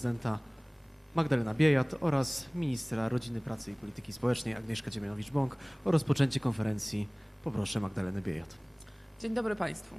prezydenta Magdalena Biejat oraz ministra rodziny, pracy i polityki społecznej Agnieszka Dziemianowicz-Bąk o rozpoczęcie konferencji. Poproszę Magdalenę Biejat. Dzień dobry Państwu.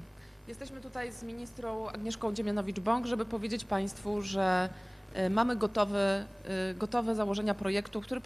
Jesteśmy tutaj z ministrą Agnieszką Dziemianowicz-Bąk, żeby powiedzieć Państwu, że y, mamy gotowe, y, gotowe założenia projektu, który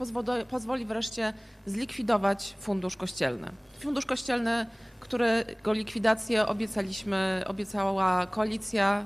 pozwoli wreszcie zlikwidować Fundusz Kościelny. Fundusz Kościelny, którego likwidację obiecaliśmy, obiecała koalicja,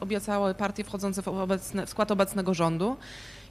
obiecały partie wchodzące w, obecne, w skład obecnego rządu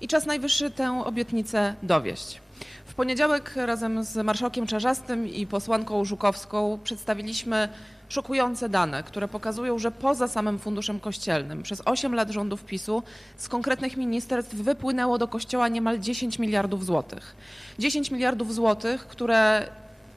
i czas najwyższy tę obietnicę dowieść. W poniedziałek razem z marszałkiem Czarzastym i posłanką Żukowską przedstawiliśmy szokujące dane, które pokazują, że poza samym funduszem kościelnym przez 8 lat rządów PiSu z konkretnych ministerstw wypłynęło do kościoła niemal 10 miliardów złotych. 10 miliardów złotych, które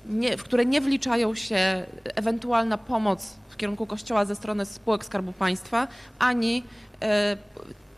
nie, w które nie wliczają się ewentualna pomoc w kierunku kościoła ze strony spółek Skarbu Państwa, ani e,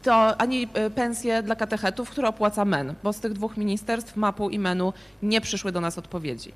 to ani e, pensje dla katechetów, które opłaca MEN, bo z tych dwóch ministerstw, MAPU i MENu, nie przyszły do nas odpowiedzi.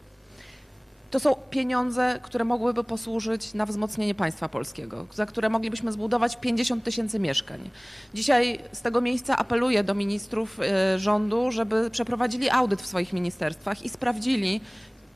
To są pieniądze, które mogłyby posłużyć na wzmocnienie państwa polskiego, za które moglibyśmy zbudować 50 tysięcy mieszkań. Dzisiaj z tego miejsca apeluję do ministrów e, rządu, żeby przeprowadzili audyt w swoich ministerstwach i sprawdzili,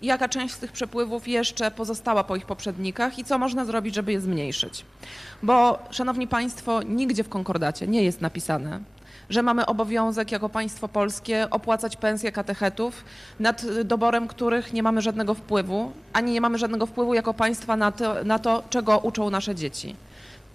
jaka część z tych przepływów jeszcze pozostała po ich poprzednikach i co można zrobić, żeby je zmniejszyć. Bo, szanowni państwo, nigdzie w konkordacie nie jest napisane, że mamy obowiązek jako państwo polskie opłacać pensje katechetów, nad doborem których nie mamy żadnego wpływu, ani nie mamy żadnego wpływu jako państwa na to, na to czego uczą nasze dzieci.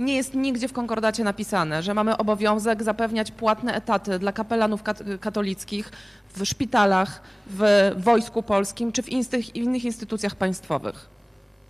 Nie jest nigdzie w konkordacie napisane, że mamy obowiązek zapewniać płatne etaty dla kapelanów kat- katolickich w szpitalach, w wojsku polskim czy w innych instytucjach państwowych.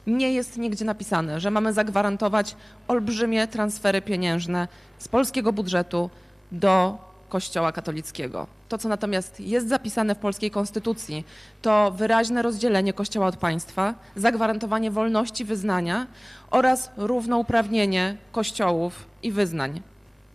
Nie jest nigdzie napisane, że mamy zagwarantować olbrzymie transfery pieniężne z polskiego budżetu do Kościoła katolickiego. To, co natomiast jest zapisane w polskiej konstytucji, to wyraźne rozdzielenie Kościoła od państwa, zagwarantowanie wolności wyznania oraz równouprawnienie kościołów i wyznań,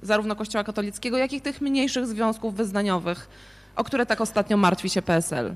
zarówno Kościoła katolickiego, jak i tych mniejszych związków wyznaniowych, o które tak ostatnio martwi się PSL.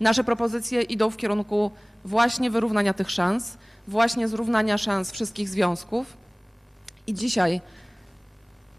Nasze propozycje idą w kierunku właśnie wyrównania tych szans, właśnie zrównania szans wszystkich związków. I dzisiaj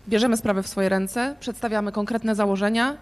bierzemy sprawę w swoje ręce, przedstawiamy konkretne założenia,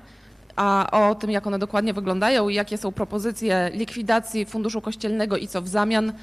a o tym, jak one dokładnie wyglądają i jakie są propozycje likwidacji Funduszu Kościelnego i co w zamian,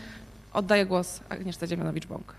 oddaję głos Agnieszce Dziemianowicz-Bąk.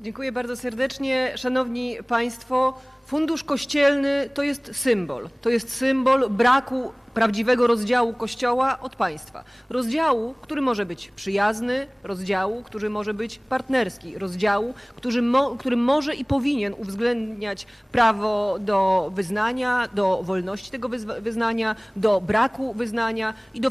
Dziękuję bardzo serdecznie. Szanowni Państwo, Fundusz Kościelny to jest symbol. To jest symbol braku prawdziwego rozdziału Kościoła od państwa. Rozdziału, który może być przyjazny, rozdziału, który może być partnerski, rozdziału, który, mo, który może i powinien uwzględniać prawo do wyznania, do wolności tego wyznania, do braku wyznania i do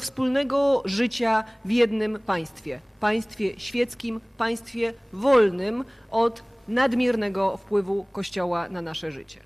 wspólnego życia w jednym państwie. Państwie świeckim, państwie wolnym od nadmiernego wpływu Kościoła na nasze życie.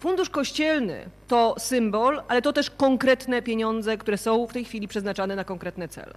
Fundusz Kościelny to symbol, ale to też konkretne pieniądze, które są w tej chwili przeznaczane na konkretne cele.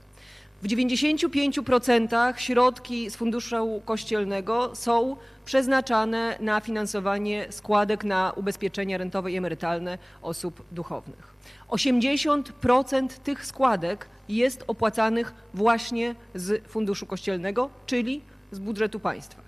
W 95% środki z Funduszu Kościelnego są przeznaczane na finansowanie składek na ubezpieczenia rentowe i emerytalne osób duchownych. 80% tych składek jest opłacanych właśnie z Funduszu Kościelnego, czyli z budżetu państwa.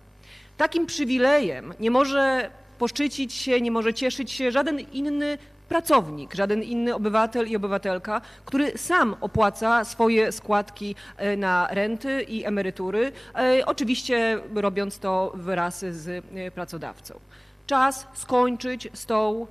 Takim przywilejem nie może poszczycić się, nie może cieszyć się żaden inny pracownik, żaden inny obywatel i obywatelka, który sam opłaca swoje składki e, na renty i emerytury, e, oczywiście robiąc to wraz z e, pracodawcą. Czas skończyć z tą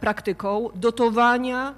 praktyką dotowania,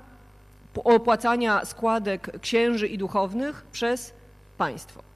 opłacania składek księży i duchownych przez państwo.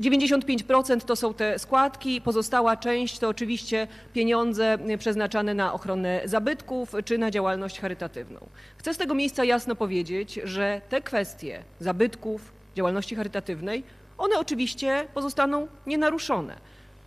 95% to są te składki, pozostała część to oczywiście pieniądze przeznaczane na ochronę zabytków czy na działalność charytatywną. Chcę z tego miejsca jasno powiedzieć, że te kwestie zabytków, działalności charytatywnej, one oczywiście pozostaną nienaruszone.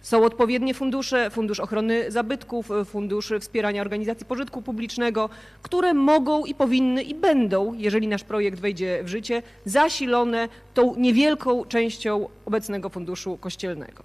Są odpowiednie fundusze, Fundusz Ochrony Zabytków, Fundusz Wspierania Organizacji Pożytku Publicznego, które mogą i powinny i będą, jeżeli nasz projekt wejdzie w życie, zasilone tą niewielką częścią obecnego Funduszu Kościelnego.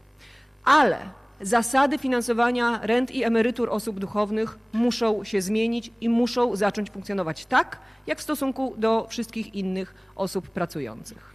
Ale zasady finansowania rent i emerytur osób duchownych muszą się zmienić i muszą zacząć funkcjonować tak, jak w stosunku do wszystkich innych osób pracujących.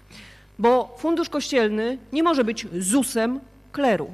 Bo Fundusz Kościelny nie może być ZUS-em kleru.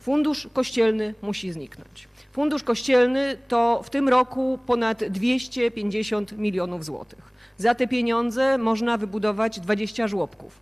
Fundusz kościelny musi zniknąć. Fundusz kościelny to w tym roku ponad 250 milionów złotych. Za te pieniądze można wybudować 20 żłobków.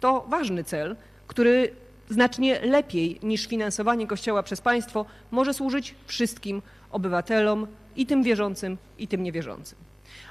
To ważny cel, który znacznie lepiej niż finansowanie Kościoła przez państwo może służyć wszystkim obywatelom, i tym wierzącym, i tym niewierzącym.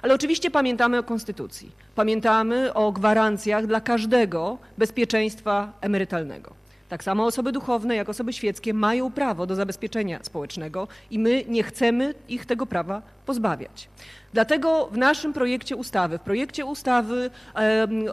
Ale oczywiście pamiętamy o Konstytucji, pamiętamy o gwarancjach dla każdego bezpieczeństwa emerytalnego. Tak samo osoby duchowne, jak osoby świeckie mają prawo do zabezpieczenia społecznego i my nie chcemy ich tego prawa pozbawiać. Dlatego w naszym projekcie ustawy, w projekcie ustawy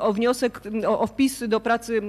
o wniosek, o, wpis do pracy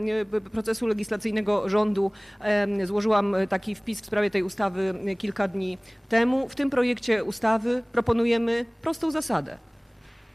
procesu legislacyjnego rządu złożyłam taki wpis w sprawie tej ustawy kilka dni temu. W tym projekcie ustawy proponujemy prostą zasadę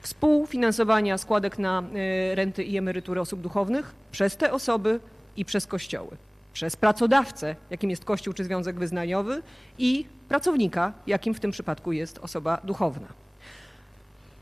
współfinansowania składek na e, renty i emerytury osób duchownych przez te osoby i przez kościoły. Przez pracodawcę, jakim jest kościół czy związek wyznaniowy, i pracownika, jakim w tym przypadku jest osoba duchowna.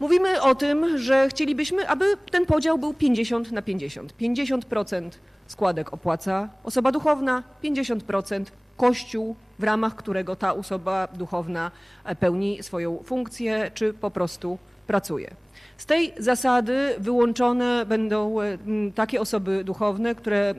Mówimy o tym, że chcielibyśmy, aby ten podział był 50 na 50. 50% składek opłaca osoba duchowna, 50% kościół, w ramach którego ta osoba duchowna e, pełni swoją funkcję czy po prostu pracuje. Z tej zasady wyłączone będą e, takie osoby duchowne, które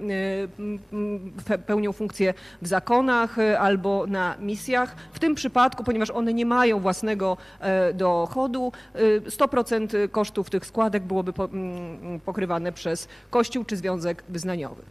e, pełnią funkcje w zakonach e, albo na misjach. W tym przypadku, ponieważ one nie mają własnego dochodu, e, 100% kosztów tych składek byłoby pokrywane przez Kościół czy Związek Wyznaniowy.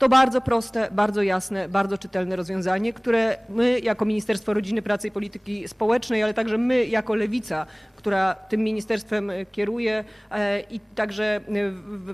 To bardzo proste, bardzo jasne, bardzo czytelne rozwiązanie, które my jako Ministerstwo Rodziny, Pracy i Polityki Społecznej, ale także my jako Lewica, która tym ministerstwem kieruje e, i także e,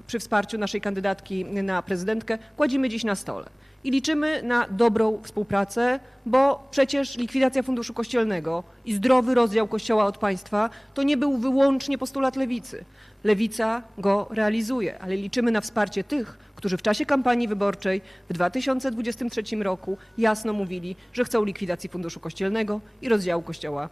przy wsparciu naszej kandydatki na prezydentkę kładziemy dziś na stole. I liczymy na dobrą współpracę, bo przecież likwidacja Funduszu Kościelnego i zdrowy rozdział Kościoła od państwa to nie był wyłącznie postulat Lewicy. Lewica go realizuje, ale liczymy na wsparcie tych, którzy w czasie kampanii wyborczej w 2023 roku jasno mówili, że chcą likwidacji Funduszu Kościelnego i rozdziału Kościoła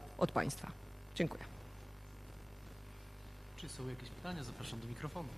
od państwa. Dziękuję. Czy są jakieś pytania? Zapraszam do mikrofonu.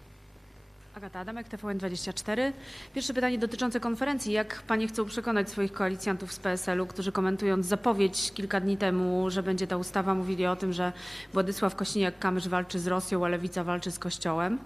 Agata Adamek, TVN24. Pierwsze pytanie dotyczące konferencji. Jak panie chcą przekonać swoich koalicjantów z PSL-u, którzy komentując zapowiedź kilka dni temu, że będzie ta ustawa, mówili o tym, że Władysław Kośniak-Kamysz walczy z Rosją, a Lewica walczy z Kościołem?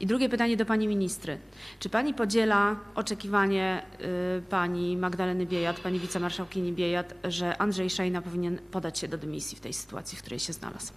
I drugie pytanie do pani ministry. Czy pani podziela oczekiwanie y, pani Magdaleny Biejat, pani wicemarszałkini Biejat, że Andrzej Szejna powinien podać się do dymisji w tej sytuacji, w której się znalazł?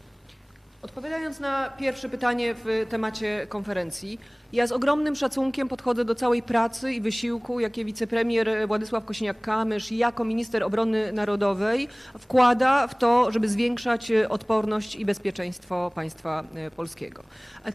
Odpowiadając na pierwsze pytanie w temacie konferencji, ja z ogromnym szacunkiem podchodzę do całej pracy i wysiłku, jakie wicepremier Władysław Kosiniak-Kamysz jako minister obrony narodowej wkłada w to, żeby zwiększać odporność i bezpieczeństwo państwa e, polskiego.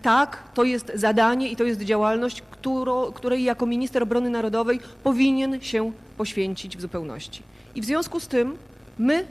Tak, to jest zadanie i to jest działalność, której jako minister obrony narodowej powinien się poświęcić w zupełności. I w związku z tym my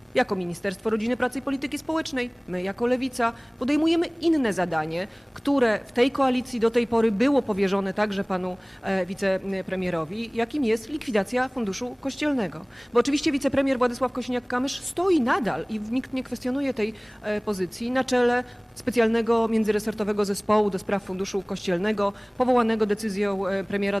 jako Ministerstwo Rodziny, Pracy i Polityki Społecznej, my jako Lewica podejmujemy inne zadanie, które w tej koalicji do tej pory było powierzone także panu e, wicepremierowi, jakim jest likwidacja Funduszu Kościelnego. Bo oczywiście wicepremier Władysław Kosiniak-Kamysz stoi nadal i nikt nie kwestionuje tej e, pozycji na czele specjalnego międzyresortowego zespołu do spraw Funduszu Kościelnego, powołanego decyzją e, premiera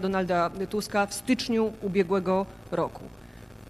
Donalda Tuska w styczniu ubiegłego roku.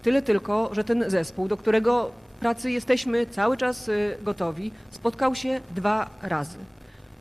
Tyle tylko, że ten zespół, do którego pracy jesteśmy cały czas y, gotowi, spotkał się dwa razy.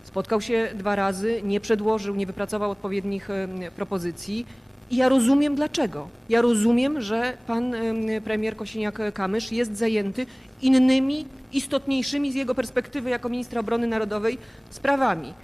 Spotkał się dwa razy, nie przedłożył, nie wypracował odpowiednich em, propozycji. I ja rozumiem dlaczego. Ja rozumiem, że pan em, premier Kosiniak-Kamysz jest zajęty innymi, istotniejszymi z jego perspektywy jako ministra obrony narodowej sprawami.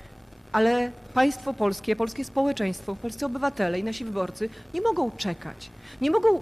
Ale państwo polskie, polskie społeczeństwo, polscy obywatele i nasi wyborcy nie mogą czekać. Nie mogą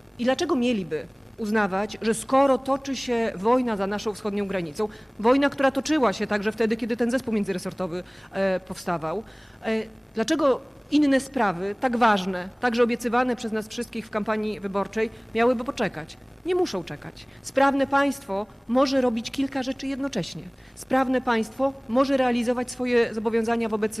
i dlaczego mieliby uznawać, że skoro toczy się wojna za naszą wschodnią granicą, wojna, która toczyła się także wtedy, kiedy ten zespół międzyresortowy e, powstawał, e, dlaczego inne sprawy, tak ważne, także obiecywane przez nas wszystkich w kampanii wyborczej, miałyby poczekać? Nie muszą czekać. Sprawne państwo może robić kilka rzeczy jednocześnie. Sprawne państwo może realizować swoje zobowiązania wobec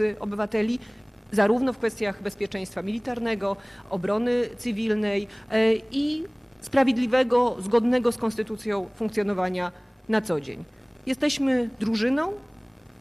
obywateli zarówno w kwestiach bezpieczeństwa militarnego, obrony cywilnej e, i sprawiedliwego, zgodnego z konstytucją funkcjonowania na co dzień. Jesteśmy drużyną,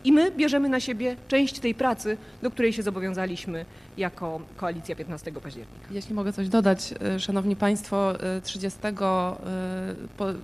I my bierzemy na siebie część tej pracy, do której się zobowiązaliśmy jako koalicja 15 października. Jeśli mogę coś dodać, y, Szanowni Państwo, y, 30 y,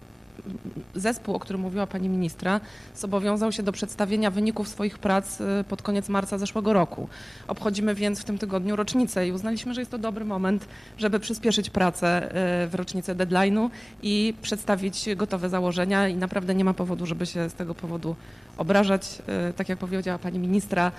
zespół, o którym mówiła Pani Ministra, zobowiązał się do przedstawienia wyników swoich prac y, pod koniec marca zeszłego roku. Obchodzimy więc w tym tygodniu rocznicę i uznaliśmy, że jest to dobry moment, żeby przyspieszyć pracę y, w rocznicę deadline'u i przedstawić gotowe założenia i naprawdę nie ma powodu, żeby się z tego powodu obrażać. Y, Tak jak powiedziała Pani Ministra,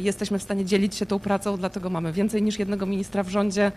jesteśmy w stanie dzielić się tą pracą, dlatego mamy więcej niż jednego ministra w rządzie.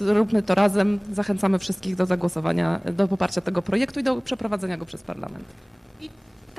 Róbmy to razem. Zachęcamy wszystkich do zagłosowania, do poparcia tego projektu i do przeprowadzenia go przez parlament.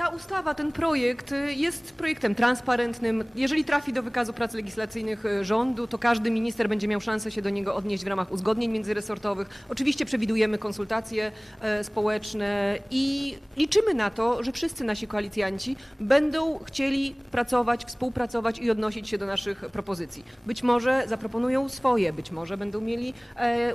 Ta ustawa, ten projekt y, jest projektem transparentnym. Jeżeli trafi do wykazu prac legislacyjnych y, rządu, to każdy minister będzie miał szansę się do niego odnieść w ramach uzgodnień międzyresortowych. Oczywiście przewidujemy konsultacje e, społeczne i liczymy na to, że wszyscy nasi koalicjanci będą chcieli pracować, współpracować i odnosić się do naszych propozycji. Być może zaproponują swoje, być może będą mieli e,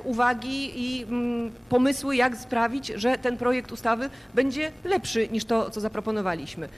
uwagi i mm, pomysły, jak sprawić, że ten projekt ustawy będzie lepszy niż to, co zaproponowaliśmy.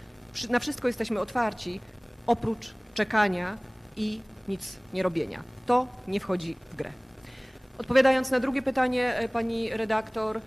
Na wszystko jesteśmy otwarci, oprócz czekania i nic nie robienia. To nie wchodzi w grę. Odpowiadając na drugie pytanie e, pani redaktor,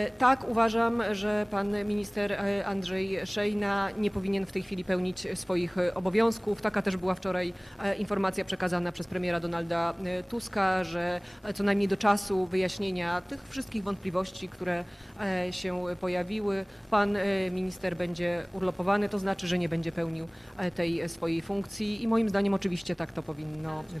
tak uważam, że pan minister e, Andrzej Szejna nie powinien w tej chwili pełnić swoich e, obowiązków. Taka też była wczoraj e, informacja przekazana przez premiera Donalda e, Tuska, że e, co najmniej do czasu wyjaśnienia tych wszystkich wątpliwości, które e, się pojawiły, pan e, minister będzie urlopowany, to znaczy, że nie będzie pełnił e, tej e, swojej funkcji i moim zdaniem oczywiście tak to powinno Powinien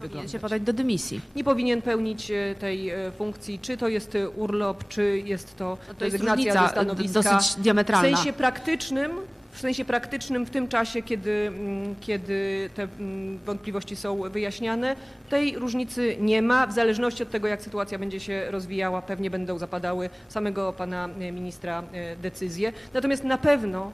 wyglądać się podać do dymisji. nie powinien pełnić e, tej e, funkcji, czy to jest e, urlop, czy jest to, No to jest rezygnacja ze stanowiska. dosyć w diametralna. sensie praktycznym, w sensie praktycznym w tym czasie, kiedy, mm, kiedy te mm, wątpliwości są wyjaśniane, tej różnicy nie ma. W zależności od tego, jak sytuacja będzie się rozwijała, pewnie będą zapadały samego pana e, ministra e, decyzje. Natomiast na pewno,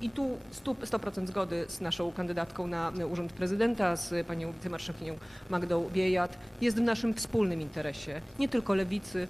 i tu stu- 100% zgody z naszą kandydatką na e, urząd prezydenta, z panią wicemarszałkinią Magdą Biejat, jest w naszym wspólnym interesie, nie tylko lewicy,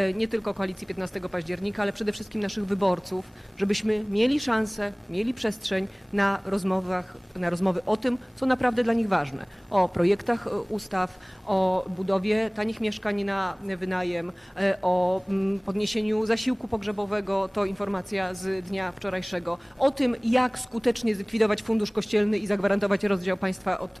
nie tylko koalicji 15 października, ale przede wszystkim naszych wyborców, żebyśmy mieli szansę, mieli przestrzeń na rozmowach, na rozmowy o tym, co naprawdę dla nich ważne. O projektach e, ustaw, o budowie tanich mieszkań na wynajem, e, o mm, podniesieniu zasiłku pogrzebowego, to informacja z dnia wczorajszego, o tym, jak skutecznie zlikwidować fundusz kościelny i zagwarantować rozdział państwa od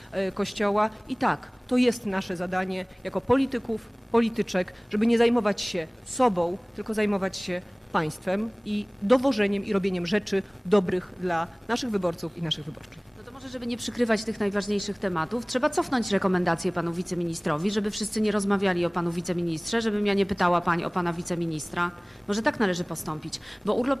e, kościoła. I tak, to jest nasze zadanie jako polityków, polityczek, żeby nie zajmować się sobą, tylko zajmować się państwem i dowożeniem i robieniem rzeczy dobrych dla naszych wyborców i naszych wyborczych. Może, żeby nie przykrywać tych najważniejszych tematów, trzeba cofnąć rekomendacje panu wiceministrowi, żeby wszyscy nie rozmawiali o panu wiceministrze, żebym ja nie pytała pań o pana wiceministra. Może tak należy postąpić, bo urlop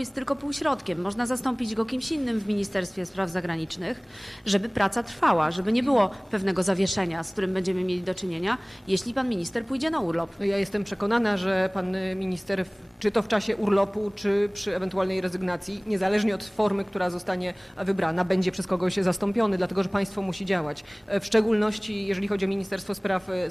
jest tylko półśrodkiem. Można zastąpić go kimś innym w Ministerstwie Spraw Zagranicznych, żeby praca trwała, żeby nie było pewnego zawieszenia, z którym będziemy mieli do czynienia, jeśli pan minister pójdzie na urlop. No ja jestem przekonana, że pan minister, czy to w czasie urlopu, czy przy ewentualnej rezygnacji, niezależnie od formy, która zostanie wybrana, będzie przez kogoś zastąpiony, dlatego że państwo musi działać. E, W szczególności, jeżeli chodzi o Ministerstwo Spraw e,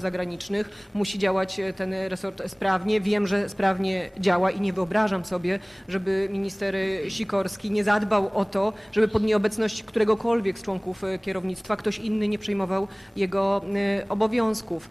Zagranicznych, musi działać e, ten resort sprawnie. Wiem, że sprawnie działa i nie wyobrażam sobie, żeby minister Sikorski nie zadbał o to, żeby pod nieobecność któregokolwiek z członków kierownictwa ktoś inny nie przejmował jego obowiązków.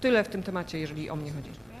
Tyle w tym temacie, jeżeli o mnie chodzi.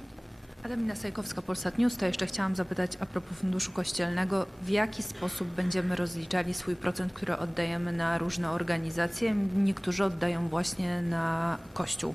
Adamina Sajkowska, Polsat News. To jeszcze chciałam zapytać a propos Funduszu Kościelnego. W jaki sposób będziemy rozliczali swój procent, który oddajemy na różne organizacje? Niektórzy oddają właśnie na Kościół.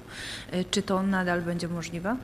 Y, Czy to nadal będzie możliwe?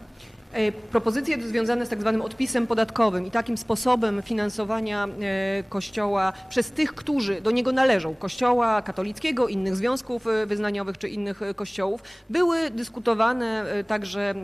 E, Propozycje związane z tak zwanym odpisem podatkowym i takim sposobem finansowania e, Kościoła przez tych, którzy do niego należą, Kościoła katolickiego, innych związków e, wyznaniowych czy innych kościołów, były dyskutowane także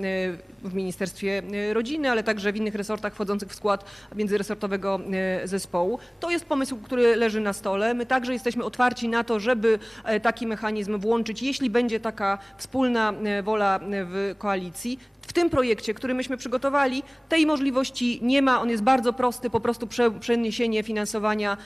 w Ministerstwie Rodziny, ale także w innych resortach wchodzących w skład międzyresortowego zespołu. To jest pomysł, który leży na stole. My także jesteśmy otwarci na to, żeby taki mechanizm włączyć, jeśli będzie taka wspólna wola w koalicji. W tym projekcie, który myśmy przygotowali, tej możliwości nie ma. On jest bardzo prosty, po prostu prze, przeniesienie finansowania,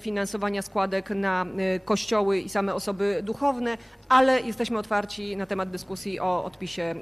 finansowania składek na e, kościoły i same osoby duchowne, ale jesteśmy otwarci na temat dyskusji o odpisie,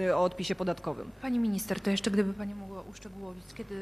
e, o odpisie podatkowym. Pani minister, to jeszcze gdyby Pani mogła uszczegółowić, kiedy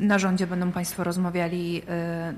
y, na rządzie będą Państwo rozmawiali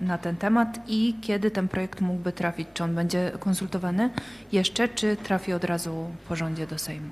na ten temat i kiedy ten projekt mógłby trafić? Czy on będzie konsultowany jeszcze, czy trafi od razu po rządzie do Sejmu?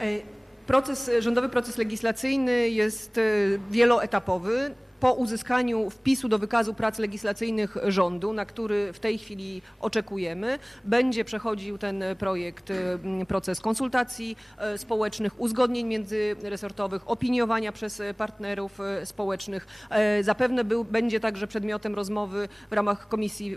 E, Proces, rządowy proces legislacyjny jest e, wieloetapowy. Po uzyskaniu wpisu do wykazu prac legislacyjnych rządu, na który w tej chwili oczekujemy, będzie przechodził ten projekt m, proces konsultacji e, społecznych, uzgodnień międzyresortowych, opiniowania przez partnerów e, społecznych. E, Zapewne był, będzie także przedmiotem rozmowy w ramach Komisji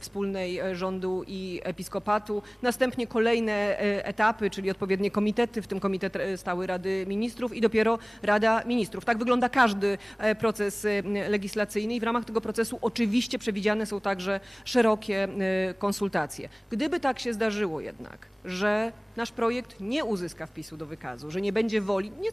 Wspólnej e, Rządu i Episkopatu. Następnie kolejne e, etapy, czyli odpowiednie komitety, w tym Komitet Stały Rady Ministrów i dopiero Rada Ministrów. Tak wygląda każdy proces legislacyjny i w ramach tego procesu oczywiście przewidziane są także szerokie e, konsultacje. Gdyby tak się zdarzyło jednak, że nasz projekt nie uzyska wpisu do wykazu, że nie będzie woli, nie,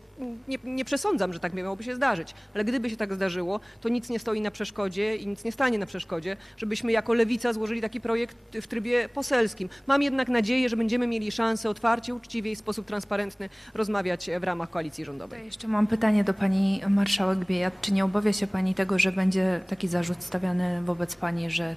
nie, nie przesądzam, że tak miałoby się zdarzyć, ale gdyby się tak zdarzyło, to nic nie stoi na przeszkodzie i nic nie stanie na przeszkodzie, żebyśmy jako lewica złożyli taki projekt w trybie poselskim. Mam jednak nadzieję, że będziemy mieli szansę otwarcie, uczciwie i w sposób transparentny rozmawiać w ramach koalicji rządowej. jeszcze mam pytanie do Pani Marszałek Biejat. Czy nie obawia się Pani tego, że będzie taki zarzut stawiany wobec Pani, że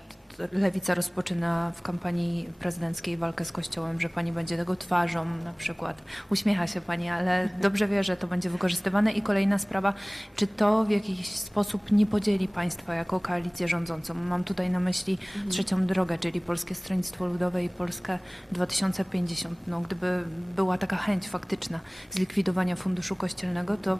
Lewica rozpoczyna w kampanii prezydenckiej walkę z Kościołem, że Pani będzie tego twarzą na przykład? Uśmiecha się Pani, ale dobrze wie, że to będzie wykorzystywane. I kolejna sprawa, czy to w jakiś sposób nie podzieli Państwa jako koalicję rządzącą? Mam tutaj na myśli trzecią drogę, czyli Polskie Stronnictwo Ludowe i Polskę 2050. No, gdyby była taka chęć faktyczna zlikwidowania funduszu kościelnego, to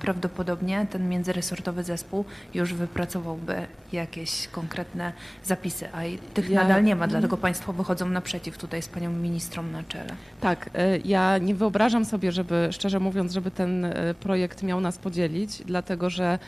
prawdopodobnie ten międzyresortowy zespół już wypracowałby jakieś konkretne zapisy, a i tych Ja- nadal nie ma, dlatego Państwo wychodzą naprzeciw tutaj z Panią Ministrą na czele. Tak, e, ja nie wyobrażam sobie, żeby, szczerze mówiąc, żeby ten e, projekt miał nas podzielić, dlatego że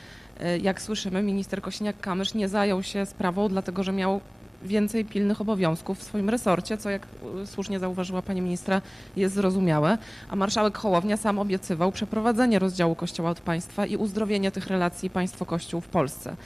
e, jak słyszymy, minister Kosiniak-Kamysz nie zajął się sprawą, dlatego że miał więcej pilnych obowiązków w swoim resorcie, co jak słusznie zauważyła pani ministra, jest zrozumiałe, a marszałek Hołownia sam obiecywał przeprowadzenie rozdziału Kościoła od państwa i uzdrowienie tych relacji państwo-kościół w Polsce.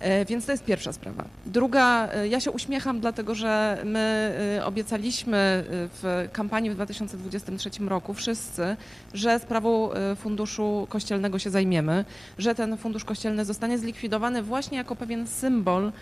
E, Więc to jest pierwsza sprawa. Druga, e, ja się uśmiecham, dlatego że my e, obiecaliśmy w kampanii w 2023 roku wszyscy, że sprawą funduszu kościelnego się zajmiemy, że ten fundusz kościelny zostanie zlikwidowany właśnie jako pewien symbol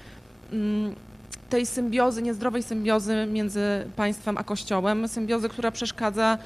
mm, tej symbiozy, niezdrowej symbiozy między państwem a kościołem, symbiozy, która przeszkadza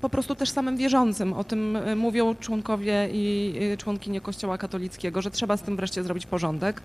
po prostu też samym wierzącym. O tym e, mówią członkowie i e, członkinie Kościoła katolickiego, że trzeba z tym wreszcie zrobić porządek.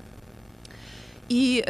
I,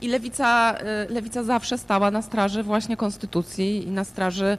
i lewica, lewica zawsze stała na straży właśnie konstytucji i na straży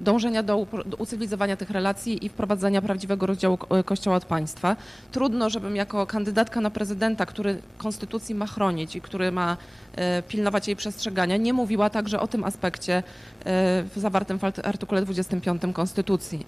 dążenia do, ucywilizowania tych relacji i wprowadzenia prawdziwego rozdziału ko- Kościoła od państwa. Trudno, żebym jako kandydatka na prezydenta, który konstytucji ma chronić i który ma e, pilnować jej przestrzegania, nie mówiła także o tym aspekcie e, w zawartym w art- artykule 25 Konstytucji.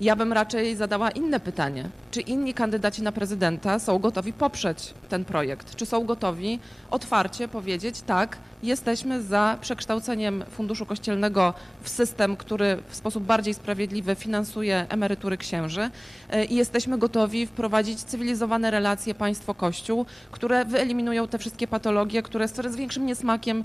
Ja bym raczej zadała inne pytanie. Czy inni kandydaci na prezydenta są gotowi poprzeć ten projekt? Czy są gotowi otwarcie powiedzieć, tak, jesteśmy za przekształceniem Funduszu Kościelnego w system, który w sposób bardziej sprawiedliwy finansuje emerytury księży e, i jesteśmy gotowi wprowadzić cywilizowane relacje państwo-kościół, które wyeliminują te wszystkie patologie, które z coraz większym niesmakiem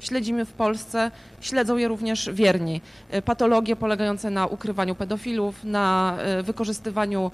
śledzimy w Polsce, śledzą je również wierni. E, Patologie polegające na ukrywaniu pedofilów, na e, wykorzystywaniu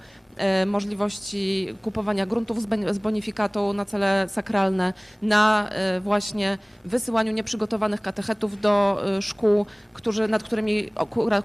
możliwości kupowania gruntów z bonifikatą na cele sakralne, na właśnie wysyłaniu nieprzygotowanych katechetów do szkół, którzy, nad którymi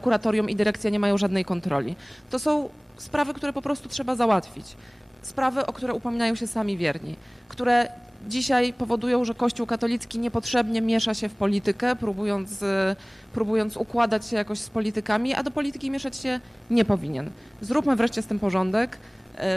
kuratorium i dyrekcja nie mają żadnej kontroli. To są sprawy, które po prostu trzeba załatwić. Sprawy, o które upominają się sami wierni, które dzisiaj powodują, że Kościół katolicki niepotrzebnie miesza się w politykę, próbując, e, próbując układać się jakoś z politykami, a do polityki mieszać się nie powinien. Zróbmy wreszcie z tym porządek,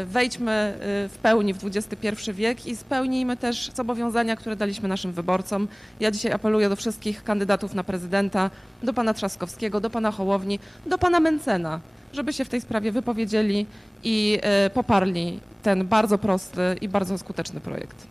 wejdźmy e, w pełni w XXI wiek i spełnijmy też zobowiązania, które daliśmy naszym wyborcom. Ja dzisiaj apeluję do wszystkich kandydatów na prezydenta, do pana Trzaskowskiego, do pana Hołowni, do pana Mencena, żeby się w tej sprawie wypowiedzieli i e, poparli ten bardzo prosty i bardzo skuteczny projekt.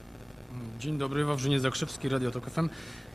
Dzień dobry, Wawrzyniec Zakrzewski, Radio Tok FM.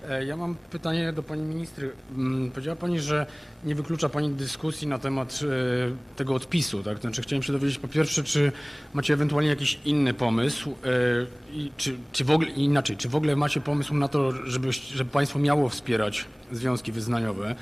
E, Ja mam pytanie do pani ministry. Mm, Powiedziała pani, że nie wyklucza pani dyskusji na temat e, tego odpisu, tak? Znaczy chciałem się dowiedzieć po pierwsze, czy macie ewentualnie jakiś inny pomysł e, czy, czy w ogóle inaczej, czy w ogóle macie pomysł na to, żeby, żeby państwo miało wspierać związki wyznaniowe?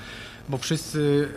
Bo wszyscy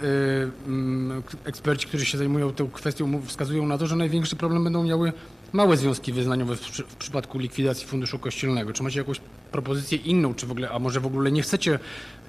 mm, eksperci, którzy się zajmują tą kwestią, wskazują na to, że największy problem będą miały małe związki wyznaniowe w, w przypadku likwidacji funduszu kościelnego. Czy macie jakąś propozycję inną, czy w ogóle, a może w ogóle nie chcecie,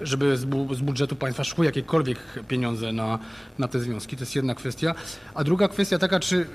żeby z, bu, z budżetu państwa szły jakiekolwiek pieniądze na, na te związki? To jest jedna kwestia. A druga kwestia taka, czy y,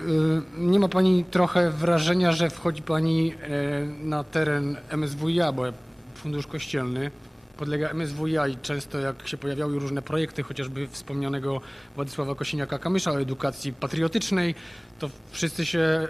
nie ma pani trochę wrażenia, że wchodzi pani e, na teren MSWiA, bo fundusz kościelny podlega MSWiA i często jak się pojawiały różne projekty, chociażby wspomnianego Władysława Kosiniaka-Kamysza o edukacji patriotycznej, to wszyscy się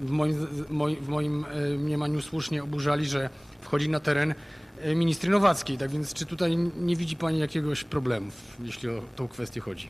w moim, w moim e, mniemaniu słusznie oburzali, że wchodzi na teren e, ministry Nowackiej. Tak więc czy tutaj nie widzi Pani jakiegoś problemu, jeśli o tą kwestię chodzi?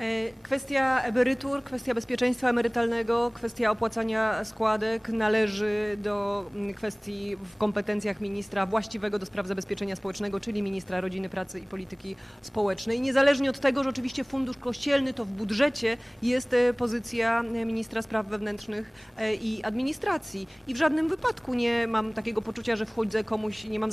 E, Kwestia emerytur, kwestia bezpieczeństwa emerytalnego, kwestia opłacania składek należy do mm, kwestii w kompetencjach ministra właściwego do spraw zabezpieczenia społecznego, czyli ministra rodziny, pracy i polityki społecznej. Niezależnie od tego, że oczywiście fundusz kościelny to w budżecie jest e, pozycja e, ministra spraw wewnętrznych i administracji. I w żadnym wypadku nie mam takiego poczucia, że wchodzę komuś, nie mam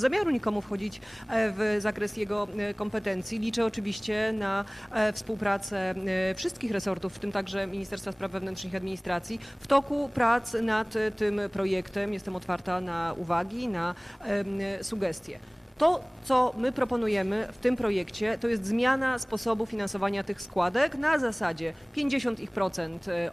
zamiaru nikomu wchodzić w zakres jego kompetencji. Liczę oczywiście na współpracę e, wszystkich resortów, w tym także Ministerstwa Spraw Wewnętrznych i Administracji. W toku prac nad e, tym projektem jestem otwarta na uwagi, na em, sugestie. To, co my proponujemy w tym projekcie, to jest zmiana sposobu finansowania tych składek na zasadzie 50% e,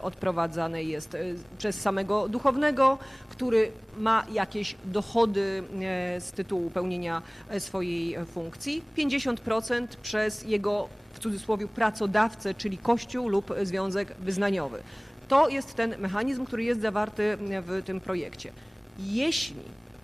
odprowadzane jest e, przez samego duchownego, który ma jakieś dochody e, z tytułu pełnienia swojej funkcji, 50% przez jego w cudzysłowie pracodawcę, czyli kościół lub związek wyznaniowy. To jest ten mechanizm, który jest zawarty w tym projekcie. Jeśli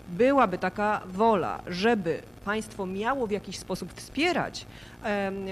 byłaby taka wola, żeby państwo miało w jakiś sposób wspierać,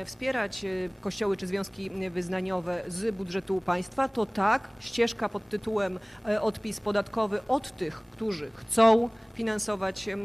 wspierać e, kościoły czy związki wyznaniowe z budżetu państwa, to tak, ścieżka pod tytułem e, odpis podatkowy od tych, którzy chcą finansować e,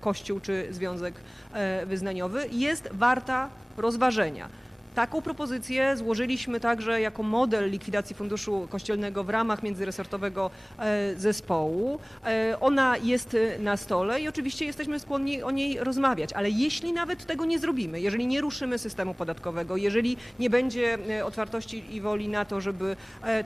kościół czy związek e, wyznaniowy jest warta rozważenia. Taką propozycję złożyliśmy także jako model likwidacji funduszu kościelnego w ramach międzyresortowego e, zespołu. E, Ona jest e, na stole i oczywiście jesteśmy skłonni o niej rozmawiać, ale jeśli nawet tego nie zrobimy, jeżeli nie ruszymy systemu podatkowego, jeżeli nie będzie otwartości i woli na to, żeby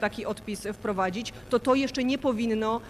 taki odpis wprowadzić, to to jeszcze nie powinno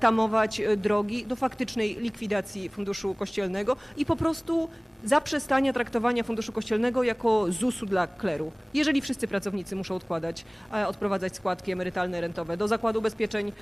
tamować drogi do faktycznej likwidacji funduszu kościelnego i po prostu zaprzestania traktowania funduszu kościelnego jako ZUS-u dla kleru. Jeżeli wszyscy pracownicy muszą odkładać, e, odprowadzać składki emerytalne, rentowe do Zakładu Ubezpieczeń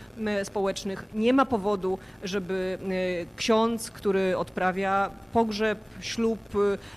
Społecznych, nie ma powodu, żeby e, ksiądz, który odprawia pogrzeb, ślub,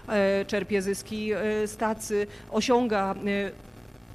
e, czerpie zyski z tacy, osiąga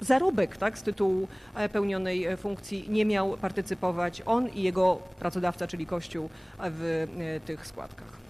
zarobek tak, z tytułu pełnionej funkcji, nie miał partycypować on i jego pracodawca, czyli Kościół, w tych składkach.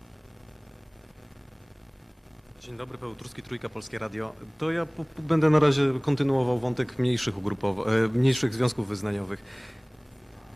Dzień dobry, Paweł Truski, Trójka Polskie Radio. To ja będę na razie kontynuował wątek mniejszych e, mniejszych związków wyznaniowych.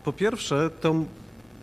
Po pierwsze, to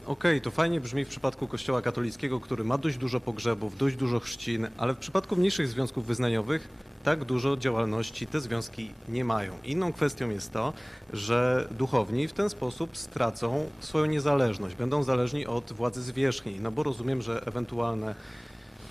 okej, to fajnie brzmi w przypadku Kościoła katolickiego, który ma dość dużo pogrzebów, dość dużo chrzcin, ale w przypadku mniejszych związków wyznaniowych tak dużo działalności te związki nie mają. Inną kwestią jest to, że duchowni w ten sposób stracą swoją niezależność, będą zależni od władzy zwierzchniej, no bo rozumiem, że ewentualne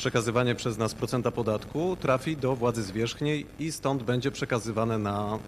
przekazywanie przez nas procenta podatku trafi do władzy zwierzchniej i stąd będzie przekazywane na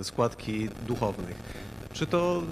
e, składki duchownych. Czy to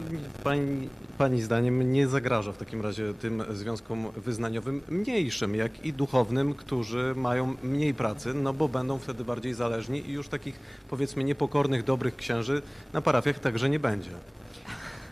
pani, pani zdaniem nie zagraża w takim razie tym związkom wyznaniowym mniejszym, jak i duchownym, którzy mają mniej pracy, no bo będą wtedy bardziej zależni i już takich powiedzmy niepokornych, dobrych księży na parafiach także nie będzie?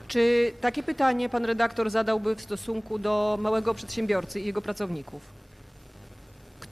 Czy takie pytanie pan redaktor zadałby w stosunku do małego przedsiębiorcy i jego pracowników?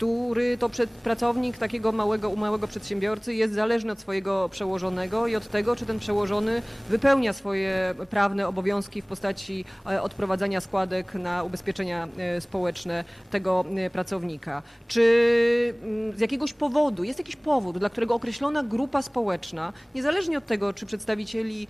Który to przed, pracownik takiego małego, małego przedsiębiorcy jest zależny od swojego przełożonego i od tego, czy ten przełożony wypełnia swoje prawne obowiązki w postaci e, odprowadzania składek na ubezpieczenia e, społeczne tego e, pracownika. Czy mm, z jakiegoś powodu, jest jakiś powód, dla którego określona grupa społeczna, niezależnie od tego, czy przedstawicieli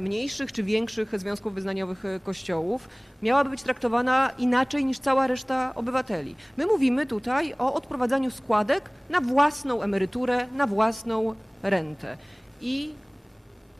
mniejszych czy większych związków wyznaniowych kościołów, miałaby być traktowana inaczej niż cała reszta obywateli. My mówimy tutaj o odprowadzaniu składek na własną emeryturę, na własną rentę. I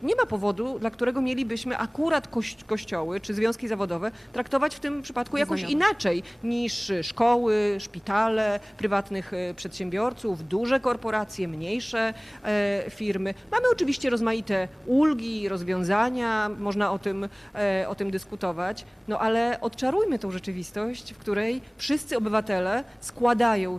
nie ma powodu, dla którego mielibyśmy akurat koś- kościoły czy związki zawodowe traktować w tym przypadku jakoś inaczej niż szkoły, szpitale, prywatnych e, przedsiębiorców, duże korporacje, mniejsze e, firmy. Mamy oczywiście rozmaite ulgi, rozwiązania, można o tym, e, o tym dyskutować, no ale odczarujmy tą rzeczywistość, w której wszyscy obywatele składają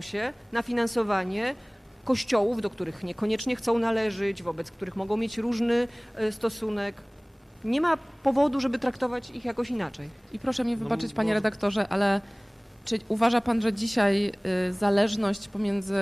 się na finansowanie kościołów, do których niekoniecznie chcą należeć, wobec których mogą mieć różny e, stosunek. Nie ma powodu, żeby traktować ich jakoś inaczej. I proszę mi No, wybaczyć, bo- panie redaktorze, ale czy uważa pan, że dzisiaj y, zależność pomiędzy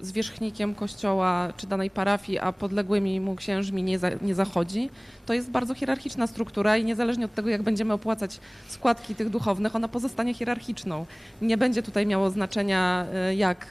zwierzchnikiem kościoła czy danej parafii, a podległymi mu księżmi nie, za, nie zachodzi? To jest bardzo hierarchiczna struktura i niezależnie od tego, jak będziemy opłacać składki tych duchownych, ona pozostanie hierarchiczną. Nie będzie tutaj miało znaczenia, y, jak,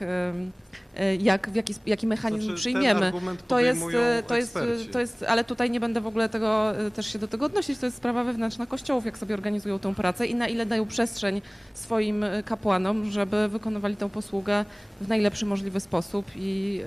jak, w jaki, jaki mechanizm Znaczy, przyjmiemy. To jest, e, to, jest, eksperci. to jest, ale tutaj nie będę w ogóle tego, też się do tego odnosić, to jest sprawa wewnętrzna kościołów, jak sobie organizują tę pracę i na ile dają przestrzeń swoim kapłanom, żeby wykonywali tę posługę w najlepszy możliwy sposób i,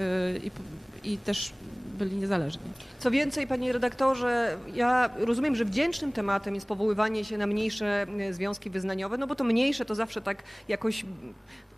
i, i też byli niezależni. Co więcej, panie redaktorze, ja rozumiem, że wdzięcznym tematem jest powoływanie się na mniejsze e, związki wyznaniowe, no bo to mniejsze to zawsze tak jakoś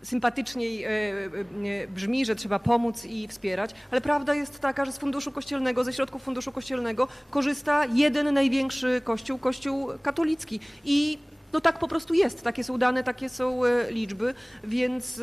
sympatyczniej e, e, brzmi, że trzeba pomóc i wspierać, ale prawda jest taka, że z funduszu kościelnego, ze środków funduszu kościelnego korzysta jeden największy kościół, kościół katolicki i no tak po prostu jest, takie są dane, takie są liczby, więc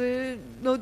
no,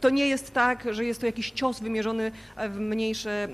to nie jest tak, że jest to jakiś cios wymierzony w mniejsze, e,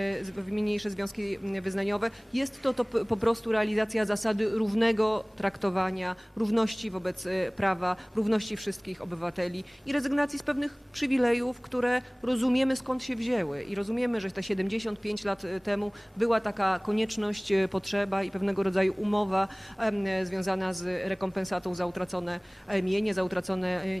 w mniejsze związki wyznaniowe. Jest to, to po prostu realizacja zasady równego traktowania, równości wobec e, prawa, równości wszystkich obywateli i rezygnacji z pewnych przywilejów, które rozumiemy skąd się wzięły i rozumiemy, że te 75 lat e, temu była taka konieczność, e, potrzeba i pewnego rodzaju umowa e, związana z rekompensatą za utracone e, mienie, za utracone e,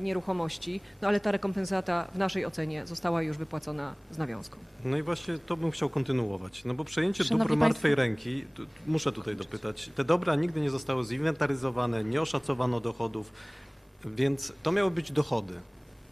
nieruchomości, no ale ta rekompensata w naszej ocenie została już wypłacona z nawiązką. No i właśnie to bym chciał kontynuować. No bo przejęcie Szanowni dóbr państwo. martwej ręki, muszę tutaj dopytać, te dobra nigdy nie zostały zinwentaryzowane, nie oszacowano dochodów, więc to miały być dochody.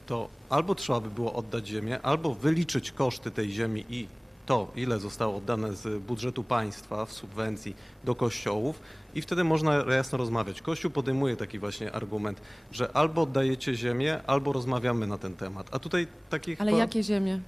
To albo trzeba by było oddać ziemię, albo wyliczyć koszty tej ziemi i to, ile zostało oddane z budżetu państwa w subwencji do kościołów i wtedy można jasno rozmawiać. Kościół podejmuje taki właśnie argument, że albo oddajecie ziemię, albo rozmawiamy na ten temat. A tutaj taki Ale jakie ziemie?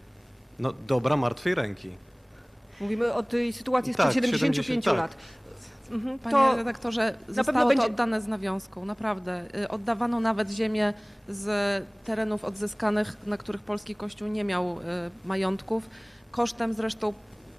no dobra martwej ręki. Mówimy o tej sytuacji sprzed Tak, 75 70, lat. Mhm, Panie To redaktorze, pewno zostało będzie- to oddane z nawiązką, naprawdę. Y, Oddawano nawet ziemię z terenów odzyskanych, na których polski kościół nie miał y, majątków. Kosztem zresztą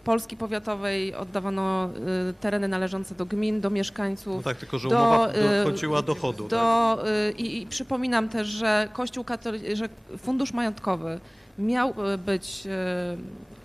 Polski powiatowej oddawano y, tereny należące do gmin, do mieszkańców. No tak, tylko że do, umowa y, dochodziła dochodu. tak? Do, y, i, I przypominam też, że Kościół że fundusz majątkowy miał być,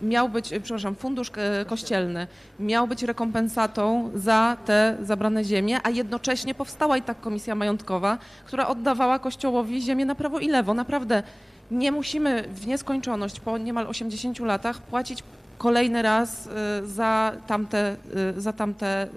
miał być, przepraszam, fundusz kościelny miał być rekompensatą za te zabrane ziemie, a jednocześnie powstała i tak komisja majątkowa, która oddawała Kościołowi ziemię na prawo i lewo. Naprawdę nie musimy w nieskończoność po niemal 80 latach płacić kolejny raz y, za tamte, y, za tamte y,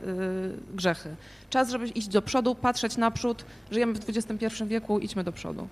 grzechy. Czas, żeby iść do przodu, patrzeć naprzód. Żyjemy w XXI wieku, idźmy do przodu.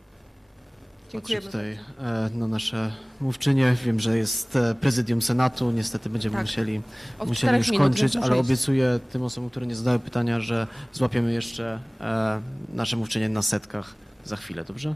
Dziękujemy Patrzę tutaj e, na nasze mówczynie. Wiem, że jest e, prezydium Senatu. Niestety będziemy Tak. musieli, Od musieli już minut, kończyć, ale iść. obiecuję tym osobom, które nie zadały pytania, że złapiemy jeszcze e, nasze mówczynie na setkach za chwilę, dobrze?